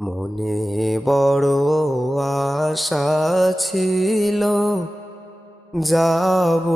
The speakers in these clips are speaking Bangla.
মনে বড় আশা ছিল, যাব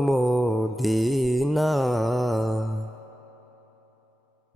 মদিনা।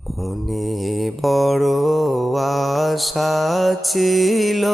মনে বড় আশা ছিল,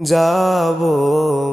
যাব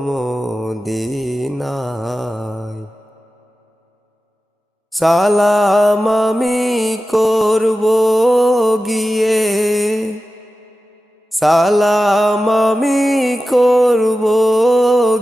মদিনায়। সালাম আমি করব গিয়ে সালাম আমি করব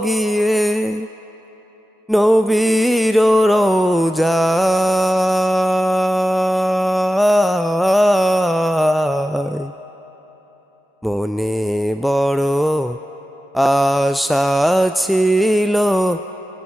গিয়ে নবীর রোজা। মনে বড় আশা ছিল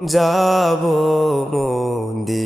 যাব মদিনায়।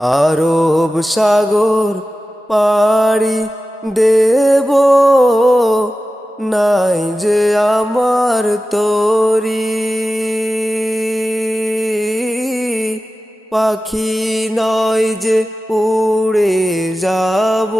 আরব সাগর পাড়ি দেব। নাই যে আমার তরি। পাখি নয় যে উড়ে যাব।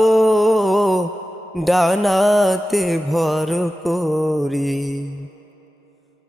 ডানাতে ভর করি।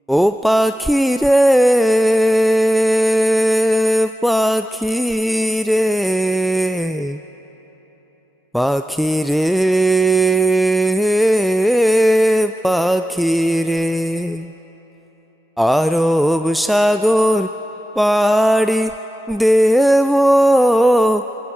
ও পাখি রে পাখি রে। পাখি রে পাখি রে। আরব সাগর পাড়ি দেব,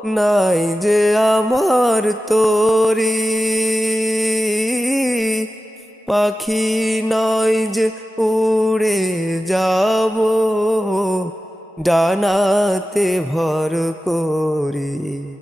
নাই যে আমার তরি। পাখি নয় যে উড়ে যাব, ডানাতে ভর করি।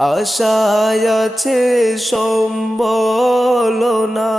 আশায় আছে সম্বল না।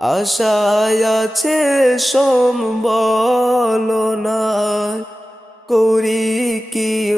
আশায় আছে সম্বল না। করি কি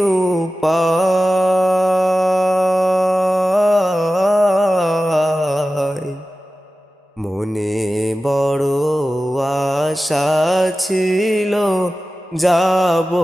মনে বড় আশা ছিল, যাব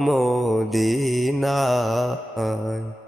মদিনায়।